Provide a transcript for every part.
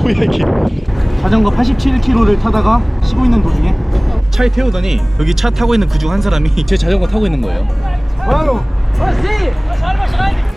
뭐야 이게? 자전거 87km를 타다가 쉬고 있는 도중에? 차에 태우더니 여기 차 타고 있는 그중 한 사람이 제 자전거 타고 있는 거예요.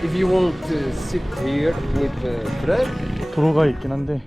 If you want to sit here with the bread, 도로가 있긴 한데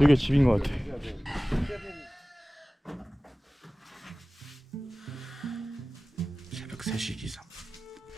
여기가 집인 것 같아. 새벽 3시 기상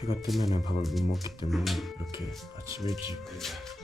해가 뜨면은 밥을 못 먹기 때문에 이렇게 아침 일찍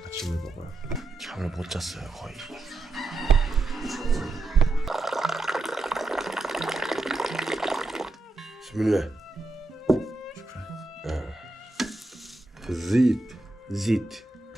아침을 먹어요. 잠을 못 잤어요 거의 بسم الله آه. زيت زيت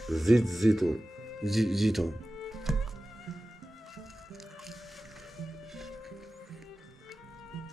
زيت زيتون زي زيتون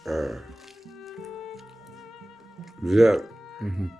آه. لا 음.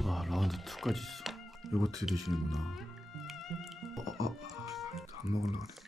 아 라운드 2까지 있어. 요거트 드시는구나. 어, 어, 어. 안 먹으려고 했는데.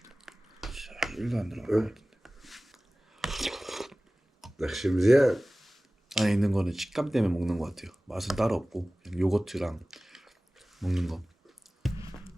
1도 안 들어가 낚시 무제한 안에 있는 거는 식감 때문에 먹는 것 같아요. 맛은 따로 없고 그냥 요거트랑 먹는 거.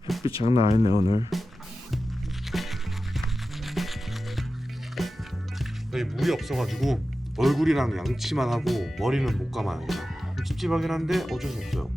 햇빛 장난 아니네 오늘. 저희 물이 없어가지고. 얼굴이랑 양치만 하고 머리는 못 감아요. 찝찝하긴 한데 어쩔 수 없어요.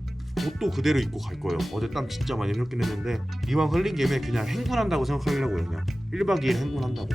옷도 그대로 입고 갈 거예요. 어제 땀 진짜 많이 흘렸긴 했는데 이왕 흘린 김에 그냥 행군한다고 생각하려고요. 그냥 1박 2일 행군한다고.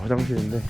화장실인데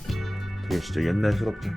되게 진짜 옛날스럽죠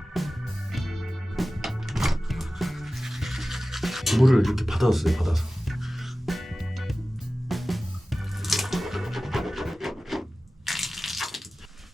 물을 이렇게 받았어요. 받아서.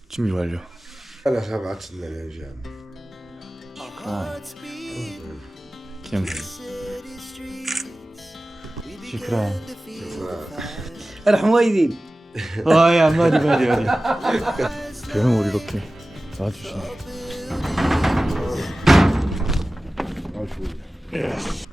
준비 완료 أنا سبعة للرجال 기념사진 시크라 انا حميدين 아예 한마디 한마디 한마디 대형을 이렇게 놔주시네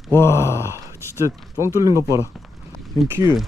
와 진짜 뻥 뚫린 것 봐라 땡큐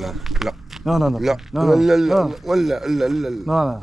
لا لا 나나나 لا ولا لا ولا لا لا 나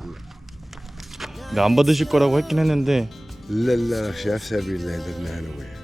나 네안 받으실 거라고 했긴 했는데 لا لا شاف سبيل الله درنا انا وياه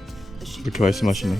이렇게 말씀하시네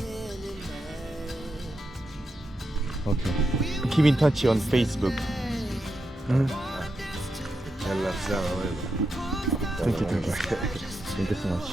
오케이 Keep in touch on Facebook يلا سلام وين Thank you, thank you. Thank you so much.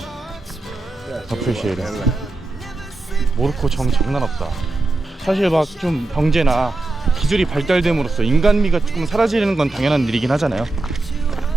Appreciate it. 모로코 정 장난 없다. 사실 막 좀 경제나 기술이 발달됨으로써 인간미가 조금 사라지는 건 당연한 일이긴 하잖아요.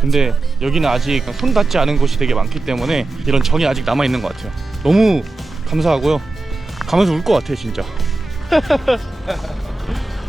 근데 여기는 아직 그러니까 손 닿지 않은 곳이 되게 많기 때문에 이런 정이 아직 남아 있는 것 같아요. 너무 감사하고요. 가면서 울 것 같아 진짜.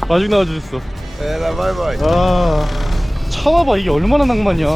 마중 나와 주셨어. 에라 바이바이. 아, 차 와봐 이게 얼마나 낭만이야.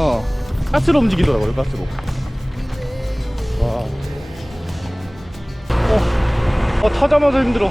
가스로 움직이더라고요 가스로. 와. 어, 어 타자마자 힘들어.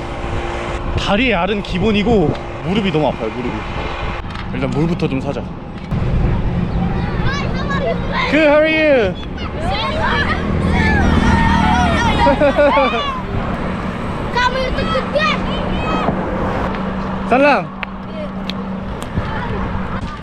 다리 알은 기본이고 무릎이 너무 아파요 무릎이. 일단 물부터 좀 사자. Good, how are you? Kamu itu gede. 살랑.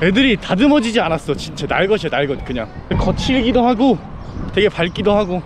애들이 다듬어지지 않았어. 진짜 날것이야 날것 그냥. 거칠기도 하고 되게 밝기도 하고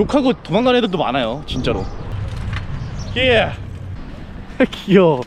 욕하고 도망가는 애들도 많아요. 진짜로. 예. 귀여워.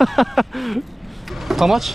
How much?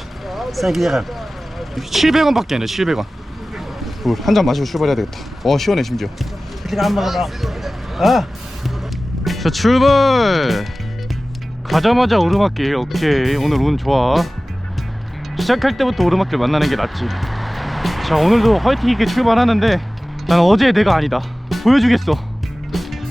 700원밖에 안 돼. 700원. 한 잔 마시고 출발해야 되겠다. 어 시원해 심지어. 아. 자 출발. 가자마자 오르막길. 오케이 오늘 운 좋아. 시작할 때부터 오르막길 만나는 게 낫지. 자 오늘도 화이팅 있게 출발하는데 난 어제 내가 아니다. 보여주겠어.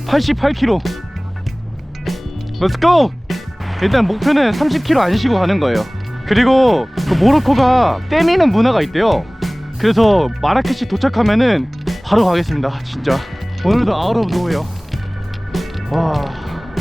88km Let's go! 일단 목표는 30km 안 쉬고 가는 거예요. 그리고 그 모로코가 떼미는 문화가 있대요 그래서 마라케시 도착하면은 바로 가겠습니다. 진짜. 오늘도 아웃 오브 노웨어 와.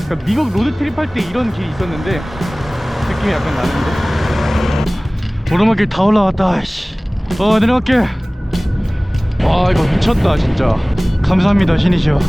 그러니까 미국 로드트립 할 때 이런 길이 있었는데 느낌이 약간 나는데. 오르막길 다 올라왔다 씨. 어 내려갈게. 와 이거 미쳤다 진짜. 감사합니다 신이시여.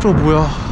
저 뭐야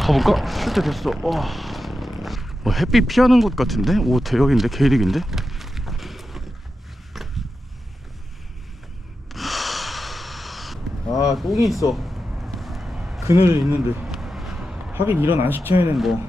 가볼까? 진짜 됐어 와. 뭐 햇빛 피하는 곳 같은데? 오 대역인데? 개이득인데? 아 똥이 있어 그늘은 있는데 하긴 이런 안식처에는 뭐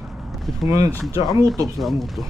보면은 진짜 아무것도 없어요 아무것도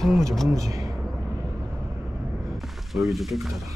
황무지 황무지 여기 좀 깨끗하다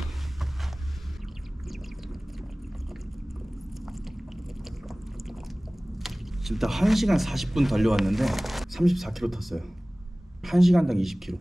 지금 딱 1시간 40분 달려왔는데 34km 탔어요. 1시간당 20km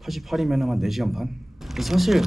88이면 한 4시간 반? 사실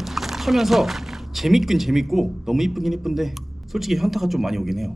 타면서 재밌긴 재밌고 너무 이쁘긴 이쁜데 솔직히 현타가 좀 많이 오긴 해요.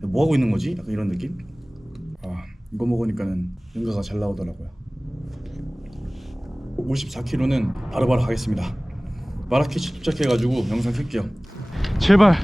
뭐 하고 있는 거지? 약간 이런 느낌? 아 이거 먹으니까는 응가가 잘 나오더라고요. 54km는 바로바로 가겠습니다. 마라케치 도착해가지고 영상 켤게요. 제발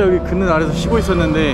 혼자 여기 그늘 아래서 쉬고 있었는데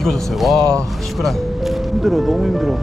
이거 줬어요. 와, 시끄라. 힘들어, 너무 힘들어.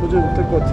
도저히 못할 것 같아.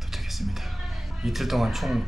도착했습니다. 이틀 동안 총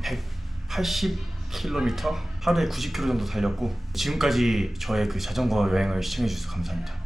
180km, 하루에 90km 정도 달렸고 지금까지 저의 그 자전거 여행을 시청해 주셔서 감사합니다.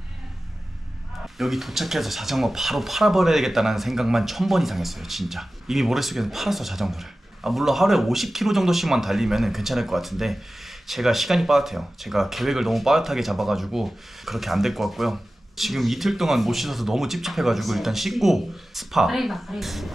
여기 도착해서 자전거 바로 팔아버려야겠다는 생각만 천 번 이상 했어요 진짜. 이미 머릿속에서 팔았어 자전거를. 아 물론 하루에 50km 정도씩만 달리면 괜찮을 것 같은데 제가 시간이 빠듯해요. 제가 계획을 너무 빠듯하게 잡아가지고 그렇게 안 될 것 같고요. 지금 이틀 동안 못 씻어서 너무 찝찝해가지고 일단 씻고 스파.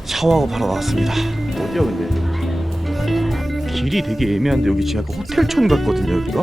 샤워하고 바로 나왔습니다. 어디야 근데? 길이 되게 애매한데 여기 지금 약간 호텔촌 같거든요 여기가.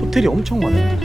호텔이 엄청 많아요.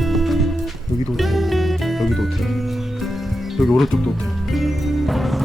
여기도 호텔 여기도 호텔 여기 오른쪽도.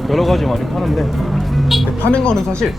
여러 가지 많이 파는데 근데 파는 거는 사실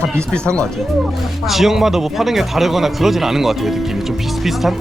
다 비슷비슷한 것 같아요. 지역마다 뭐 파는 게 다르거나 그러진 않은 것 같아요 느낌이. 좀 비슷비슷한?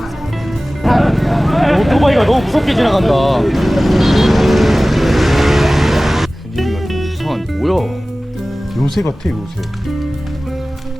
오토바이가 너무 무섭게 지나간다. 분위기가 좀 이상한데. 뭐야? 요새 같아 요새.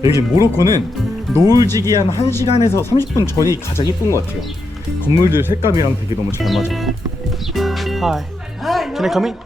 여기 모로코는 노을지기 한 1시간에서 30분 전이 가장 이쁜 것 같아요. 건물들 색감이랑 되게 너무 잘 맞아. Hi Can I come in?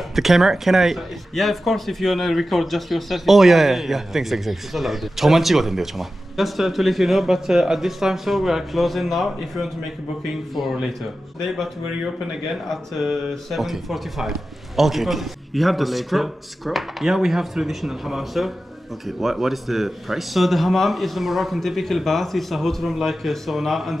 The camera? Can I? Yeah, of course. If you wanna record just yourself. it's Oh fine. yeah yeah yeah Thanks thanks thanks 저만 찍어도 된대요 저만 Just uh, to let you know, but uh, at this time, so we are closing now. If you want to make a booking for later today, but we reopen again at uh, 7:45. Okay Because You have the later- scrub? Scrub? Yeah, we have traditional hammam, sir. Okay what, what is the price? So the hammam is the Moroccan typical bath. It's a hot room like a sauna, and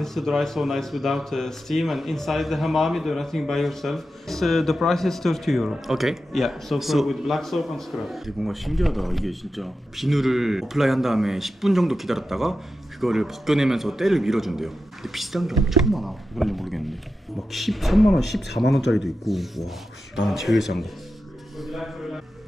it's a dry sauna. It's without uh, steam, and inside the hammam you do nothing by yourself. So the price is 30 euro. Okay Yeah, so, So- with black soap and scrub. 되게 뭔가 신기하다 이게 진짜 비누를 어플라이 한 다음에 10분 정도 기다렸다가 그거를 벗겨내면서 때를 밀어준대요 근데 비싼 게 엄청 많아 그런지 모르겠는데 막 13만 원 14만 원짜리도 있고 와 나는 제일 싼 거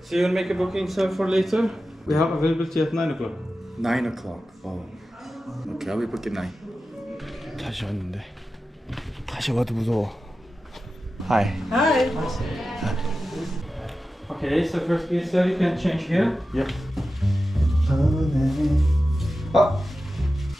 So you will make a booking, sir, for later. We have availability at 9 o'clock. 9 o'clock 어 오케이 I will book at 9 다시 왔는데 다시 와도 무서워 Hi Okay, so first please, sir, you can change here. Yep. 아!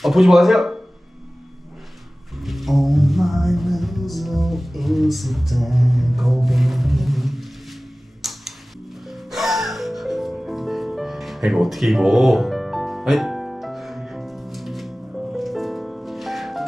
아 보지 마세요 아, 이거 어떻게 입어? 아니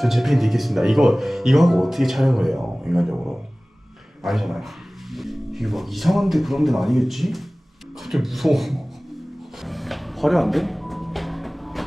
전 제 팬티 입겠습니다 이거 이거 하고 어떻게 촬영을 해요 인간적으로 아니잖아요 이거 막 이상한데 그런 데는 아니겠지? 갑자기 무서워 화려한데?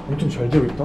엄청 잘 되어 있다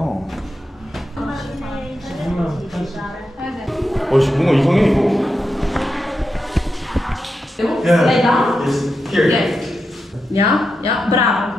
어씨 뭔가 이상해 이거 down? Yes, here Ja, ja, bravo.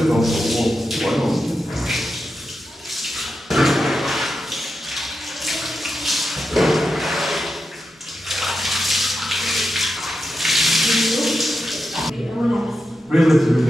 그 너무 너무 어려운데. 레이저 들면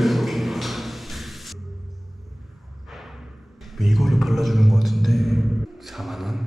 이렇게 이거를 발라주는 것 같은데? 4만원?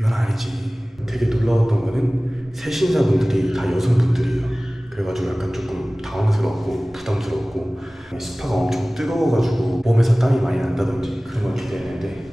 이건 아니지. 되게 놀라웠던 거는 새 신사분들이 다 여성분들이에요. 그래가지고 약간 조금 당황스럽고 부담스럽고 스파가 엄청 뜨거워가지고 몸에서 땀이 많이 난다든지 그런 걸 기대했는데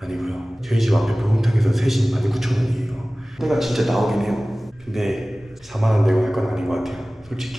아니고요. 저희 집 앞에 목욕탕에서 세신 19,000원이에요. 때가 진짜 나오긴 해요. 근데 4만 원 내고 할 건 아닌 것 같아요. 솔직히.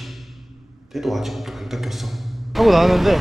때도 아직 안 닦였어. 하고 나왔는데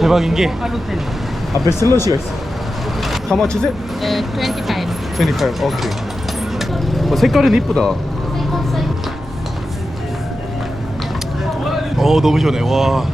대박인 게 앞에 슬러시가 있어. How much is it? Uh, 25. 25. 오케이. 어, 색깔은 이쁘다. 어 너무 시원해. 와.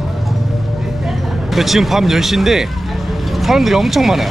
지금 밤 10시인데 사람들이 엄청 많아요.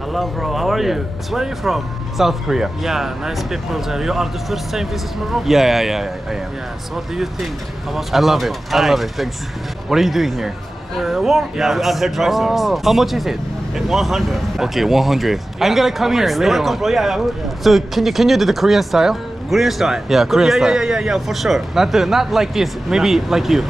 Hello, bro. How are you? Where are you from? South Korea. Yeah, nice people there. You are the first time visit Morocco? Yeah, yeah, yeah, yeah, I am. Yes. What do you think about I love it. Morocco? I love it. Thanks. What are you doing here? Uh, work? Yeah, we are hairdressers. Oh, how much is it? 100. Okay, 100. I'm gonna come here later Welcome, on. bro. Yeah, yeah. So can you can you do the Korean style? Green style. Yeah, Korean yeah, style. Yeah, yeah, yeah, yeah, for sure. Not the, not like this. Maybe like you.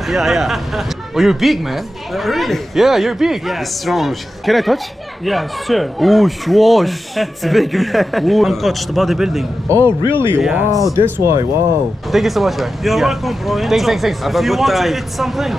Yeah, yeah. oh, you're big, man. Uh, really? Yeah, you're big. Yeah. It's strong. Can I touch? Yeah, sure. Oh, whoosh. it's big, man. Ooh. I'm coached bodybuilding. Oh, really? Yes. Wow, that's why. Wow. Thank you so much, man. You're yeah. welcome, bro. Enjoy. Thanks, thanks, thanks. Have if you want time. to eat something,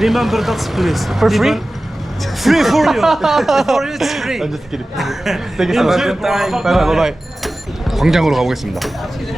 remember that, place. For free? free for you. for you, it's free. I'm just kidding. Thank you so much. Have a good time. Bye bye. bye, -bye. 광장으로 가보겠습니다.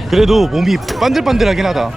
그래도 몸이 반들반들하긴 하다.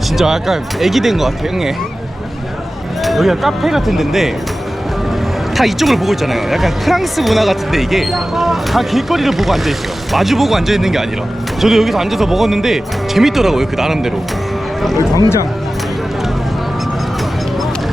진짜 약간 애기 된 것 같아, 형님. 여기가 카페 같은 데인데 다 이쪽을 보고 있잖아요. 약간 프랑스 문화 같은데 이게 다 길거리를 보고 앉아 있어요. 마주 보고 앉아 있는 게 아니라. 저도 여기서 앉아서 먹었는데 재밌더라고요, 그 나름대로. 여기 광장.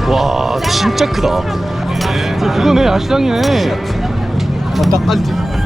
와, 진짜 크다. 그거네, 야시장이네.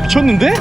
미쳤는데?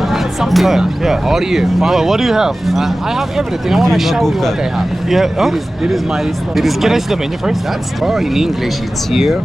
Hi, yeah. How are you? What, what do you have? I have everything. I want to show you what I have. Yeah, huh? This is my list. This Can I see the menu first? That's oh, in English. It's here.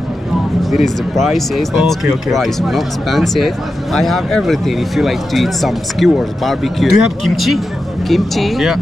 There is the prices. That's Okay, okay, price. Not expensive. I have everything. If you like to eat some skewers, barbecue, Do you have kimchi? kimchi. Yeah,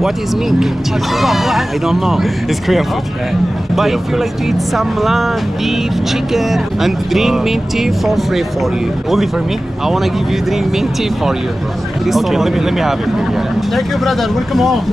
What is mean kimchi? I don't know. it's Korean food. But if you like to eat some lamb, beef, chicken, and drink mint tea for free for you. Only for me? I wanna give you drink mint tea for you. This Okay, let me let me have it. Yeah. Thank you, brother. Welcome home.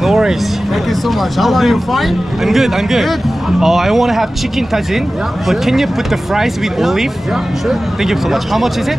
No worries. Thank you so much. How are you? Fine? I'm good. I'm good. Good. Oh, I want to have chicken tajin, Yeah, but sure. can you put the fries with olive? Yeah, sure. Thank you so much. How much is it?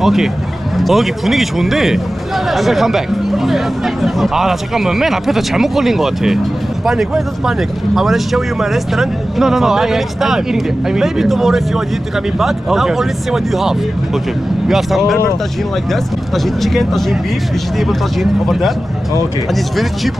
Okay. 어, 여기 분위기 좋은데. I'm gonna come back. 아, 나 잠깐만 맨 앞에서 잘못 걸린 것 같아. Panic, why don't panic? I want to show you my restaurant. No, no, no. For I, maybe I, next time. I'm eating it. I'm eating Maybe it. tomorrow if you want you to coming back. now okay. only see what you have. Okay. We have some Oh. Berber tagine like this. Tagine chicken, tagine beef, vegetable tagine over there. Okay. And it's very cheap.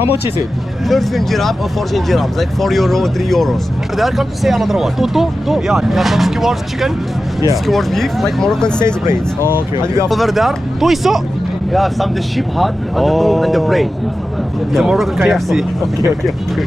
How much is it? 13 dirham or 14 dirhams, like 4 euro, 3 euros. There, come to say another one. 또 또? 또? Yeah, we have some skewers chicken, Yeah. skewers beef, like Moroccan sage brains. Oh, okay, And okay. we have over there, 또 있어? we have some the sheep heart and the Oh. tongue and the brain. The Moroccan KFC. Okay, okay, okay.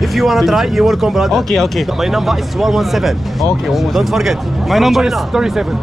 If you wanna try, you're welcome, brother. Okay, okay. My number is 117. Okay, almost. Don't forget. My From number is China. 37.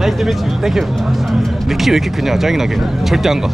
Nice to meet you. Thank you. 내 키 왜 이렇게 크냐? 짜증나게. 절대 안 가.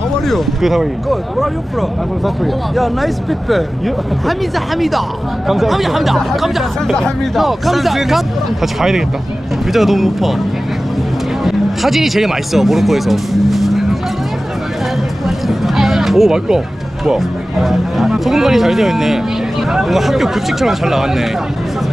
How are you? Good, how are you? Good. Where are you from? I'm from South Korea. Yeah, nice people. You? Hamida, Hamida. 감사합니다. Hamida, Hamida. Hamida. No, Hamida. Come. 같이 가야 되겠다. 의자가 너무 높아. 타진이 제일 맛있어 모로코에서. 오 맛있어. 뭐야? 소금 간이 잘 되어 있네. 뭔가 학교 급식처럼 잘 나왔네.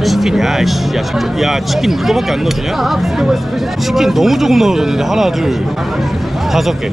치킨 야씨 야 치킨 야 치킨 이거밖에 안 넣어주냐? 치킨 너무 조금 넣어줬는데 하나 둘 다섯 개.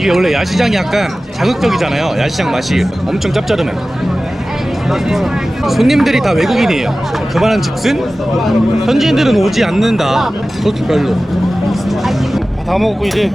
이게 원래 야시장이 약간 자극적이잖아요. 야시장 맛이 엄청 짭짤해. 손님들이 다 외국인이에요. 그만한 즉슨 현지인들은 오지 않는다. 솔직히 별로. 다 먹고 이제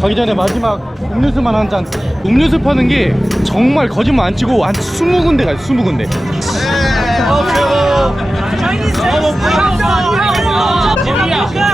가기 전에 마지막 음료수만 한 잔. 음료수 파는 게 정말 거짓말 안 치고 한 20군데 가요. 20군데.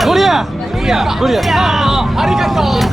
코리아. 코리아.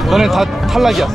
너는 다 탈락이야.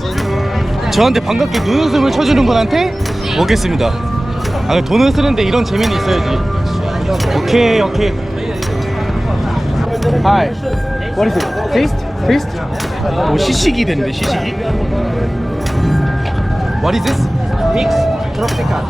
저한테 반갑게 눈웃음을 쳐주는 분한테 먹겠습니다. 아, 돈을 쓰는데 이런 재미는 있어야지. 오케이, 오케이. Hi. What is it? Taste? Taste? 오, 시식이 됐는데, 시식이? What is this? Mix tropical.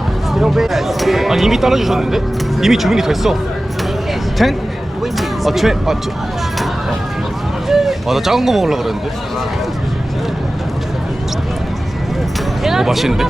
아니, 이미 따라주셨는데? 이미 주문이 됐어. 10? 어, 20. 아, 저, 아, 나 작은 거 먹으려고 그랬는데. 오, 맛있는데?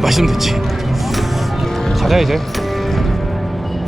맛있으면 됐지. 가자, 이제.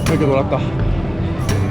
이렇게 놀았다.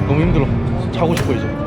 너무 힘들어. 자고 싶어, 이제.